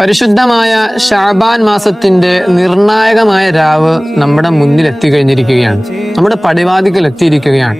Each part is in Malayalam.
പരിശുദ്ധമായ ഷാബാൻ മാസത്തിന്റെ നിർണായകമായ രാവ് നമ്മുടെ മുന്നിൽ എത്തിക്കഴിഞ്ഞിരിക്കുകയാണ് നമ്മുടെ പടിവാതിക്കൽ എത്തിയിരിക്കുകയാണ്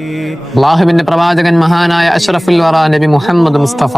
അള്ളാഹുബിന്റെ പ്രവാചകൻ മഹാനായ അഷ്റഫുൽ വറ നബി മുഹമ്മദ് മുസ്തഫ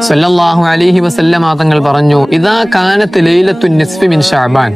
സല്ലല്ലാഹു അലിഹി വസല്ലമ തങ്ങൾ പറഞ്ഞു ഇതാ കാനത്ത് ലൈലത്തു നിസ്ഫി മിൻ ഷാബാൻ.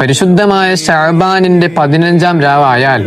പരിശുദ്ധമായ ഷാബാനിന്റെ പതിനഞ്ചാം രാവായാൽ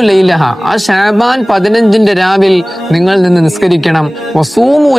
ലൈലഹ ആ ഷാബാൻ പതിനഞ്ചിന്റെ രാവിൽ നിങ്ങൾ നിന്ന് നിസ്കരിക്കണം. വസൂമു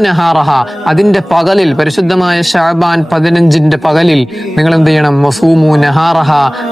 അതിന്റെ പകലിൽ പരിശുദ്ധമായ ഷാബാൻ പതിനഞ്ചിന്റെ പകലിൽ നിങ്ങൾ എന്ത് ചെയ്യണം? വസൂമു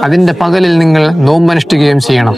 അതിന്റെ പകലിൽ നിങ്ങൾ നോമ്പനുഷ്ഠിക്കുകയും ചെയ്യണം.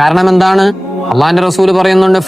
കാരണം എന്താണ്? അള്ളാന്റെ റസൂൽ പറയുന്നുണ്ട്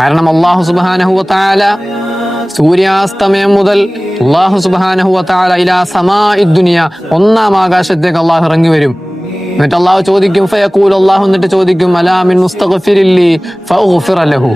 കാരണം അള്ളാഹു സുബ്ഹാനഹു സൂര്യാസ്തമയം മുതൽ അള്ളാഹു സുബ്ഹാനഹു വതആല ഇലാ ഒന്നാം ആകാശത്തേക്ക് അള്ളാഹു ഇറങ്ങി വരും. എന്നിട്ട് അള്ളാഹു ചോദിക്കും ഫയക്കൂൽ അള്ളാഹു എന്നിട്ട് ചോദിക്കും അലാമിൻ മുസ്തഗ്ഫിരില്ലി ഫഉഗ്ഫിറ ലഹു.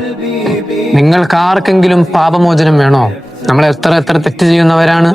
നിങ്ങൾക്ക് ആർക്കെങ്കിലും പാപമോചനം വേണോ? നമ്മൾ എത്ര എത്ര തെറ്റ് ചെയ്യുന്നവരാണ്.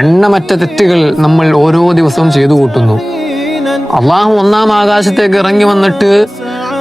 എണ്ണമറ്റ തെറ്റുകൾ നമ്മൾ ഓരോ ദിവസവും ചെയ്തു കൂട്ടുന്നു. അള്ളാഹു ഒന്നാം ആകാശത്തേക്ക് ഇറങ്ങി വന്നിട്ട്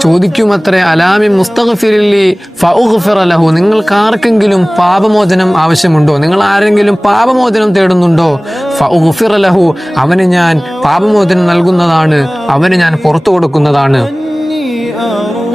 ചോദിക്കുമത്രേ അലാമി മുസ്തഖഫിരില്ലി ഫഉഗ്ഫിറ ലഹു. നിങ്ങൾക്ക് ആർക്കെങ്കിലും പാപമോചനം ആവശ്യമുണ്ടോ? നിങ്ങൾ ആരെങ്കിലും പാപമോചനം തേടുന്നുണ്ടോ? ഫഉഗ്ഫിറ ലഹു അവന് ഞാൻ പാപമോചനം നൽകുന്നതാണ് അവന് ഞാൻ പുറത്തു കൊടുക്കുന്നതാണ്.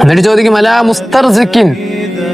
എന്നിട്ട് ചോദിക്കും അലാ മുസ്തർസിക്കിൻ.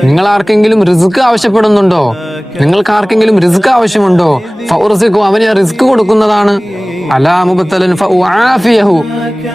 നിങ്ങൾ ആർക്കെങ്കിലും റിസ്ക് ആവശ്യപ്പെടുന്നുണ്ടോ? നിങ്ങൾക്ക് ആർക്കെങ്കിലും റിസ്ക് ആവശ്യമുണ്ടോ? ഫൗറസിക്കോ അവന് റിസ്ക് കൊടുക്കുന്നതാണ്.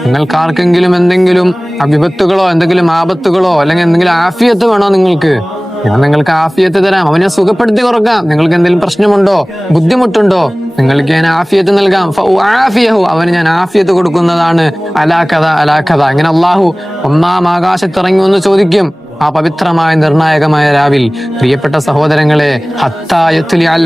നിങ്ങൾക്ക് ആർക്കെങ്കിലും എന്തെങ്കിലും വിപത്തുകളോ എന്തെങ്കിലും ആപത്തുകളോ അല്ലെങ്കിൽ എന്തെങ്കിലും ആഫിയത്ത് വേണോ നിങ്ങൾക്ക്? ഞാൻ നിങ്ങൾക്ക് ആഫിയത്ത് തരാം. അവനെ സുഖപ്പെടുത്തി കുറക്കാം. നിങ്ങൾക്ക് എന്തെങ്കിലും പ്രശ്നമുണ്ടോ? ബുദ്ധിമുട്ടുണ്ടോ? നിങ്ങൾക്ക് ഞാൻ ആഫിയത്ത് നൽകാം. ആഫിയഹു. അവന് ഞാൻ ആഫിയത്ത് കൊടുക്കുന്നതാണ്. അലാഖത അലാഖത അങ്ങനെ അള്ളാഹു ഒന്നാം ആകാശത്തിറങ്ങി ചോദിക്കും. ആ പവിത്രമായ നിർണായകമായ രാവിൽ. പ്രിയപ്പെട്ട സഹോദരങ്ങളെ ഹത്തായത്തുലി അൽ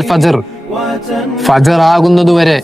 ഫജർ. ഫജർ ആകുന്നതുവരെ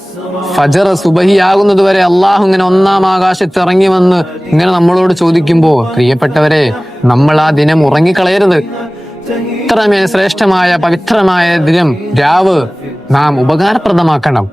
ഫജർ സുബഹി ആകുന്നതുവരെ അള്ളാഹു ഇങ്ങനെ ഒന്നാം ആകാശത്ത് ഇറങ്ങി വന്ന് ഇങ്ങനെ നമ്മളോട് ചോദിക്കുമ്പോ പ്രിയപ്പെട്ടവരെ നമ്മൾ ആ ദിനം ഉറങ്ങിക്കളയരുത്. ഇത്രമേ ശ്രേഷ്ഠമായ പവിത്രമായ ദിനം രാവ് നാം ഉപകാരപ്രദമാക്കണം.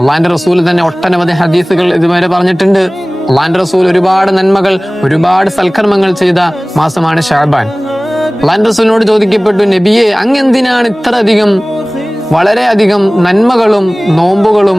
അള്ളാന്റെ റസൂൽ തന്നെ ഒട്ടനവധി ഹദീസുകൾ ഇതുവരെ പറഞ്ഞിട്ടുണ്ട്. അള്ളാന്റെ റസൂൽ ഒരുപാട് നന്മകൾ ഒരുപാട് സൽക്കർമ്മങ്ങൾ ചെയ്ത മാസമാണ് ഷാബാൻ. അള്ളാന്റെ റസൂലിനോട് ചോദിക്കപ്പെട്ടു നബിയെ അങ്ങെന്തിനാണ് ഇത്ര അധികം വളരെയധികം നന്മകളും നോമ്പുകളും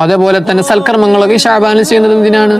അതേപോലെ തന്നെ സൽക്കർമ്മങ്ങളൊക്കെ ഈ ഷാബാനിൽ ചെയ്യുന്നത് എന്തിനാണ്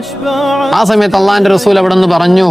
ആ സമയത്ത് അള്ളാന്റെ റസൂൽ അവിടെ നിന്ന് പറഞ്ഞു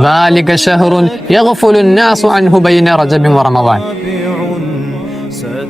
ذلك شهر يغفل الناس عنه بين رجب ورمضان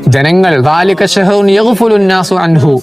ജനങ്ങൾ അൻഹു.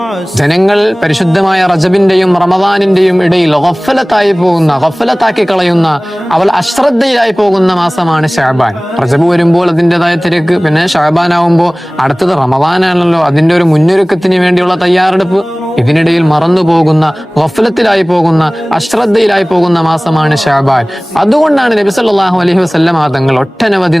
ജനങ്ങൾ പരിശുദ്ധമായ റജബിന്റെയും റമദാനിന്റെയും ഇടയിൽ ഗഫലത്തായി പോകുന്ന ഗഫലത്താക്കി കളയുന്ന അവൾ അശ്രദ്ധയിലായി പോകുന്ന മാസമാണ് ഷാബാൻ. റജബ് വരുമ്പോൾ അതിന്റെതായ തിരക്ക്. പിന്നെ ഷാബാൻ ആവുമ്പോൾ അടുത്തത് റമദാനാണല്ലോ. അതിന്റെ ഒരു മുന്നൊരുക്കത്തിന് വേണ്ടിയുള്ള തയ്യാറെടുപ്പ്. ഇതിനിടയിൽ മറന്നു പോകുന്ന ഗഫലത്തിലായി പോകുന്ന അശ്രദ്ധയിലായി പോകുന്ന മാസമാണ് ഷാബാൻ. അതുകൊണ്ടാണ് നബി സല്ലല്ലാഹു അലൈഹി വസല്ലം തങ്ങൾ ഒട്ടനവധി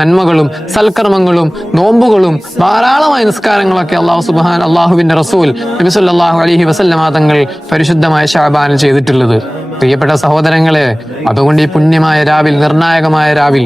നന്മകളും സൽക്കർമ്മങ്ങളും നോമ്പുകളും ധാരാളമായ നിസ്കാരങ്ങളൊക്കെ അള്ളാഹു സുബാൻ അള്ളാഹുവിന്റെ റസൂൽ നബി സല്ലല്ലാഹു അലൈഹി വസല്ലം തങ്ങൾ പരിശുദ്ധമായ ഷാബാനിൽ ചെയ്തിട്ടുള്ളത്. പ്രിയപ്പെട്ട സഹോദരങ്ങളെ അതുകൊണ്ട് ഈ പുണ്യമായ രാവിൽ നിർണായകമായ രാവിൽ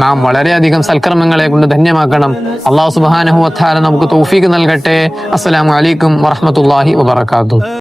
നാം വളരെയധികം സൽക്കർമ്മങ്ങളെ കൊണ്ട് ധന്യമാക്കണം. അള്ളാഹു സുബാനഹു വത്താല നമുക്ക് തൗഫീക്ക് നൽകട്ടെ. അസ്സലാമു അലൈക്കും വറഹ്മത്തുള്ളാഹി വബറകാതുഹു.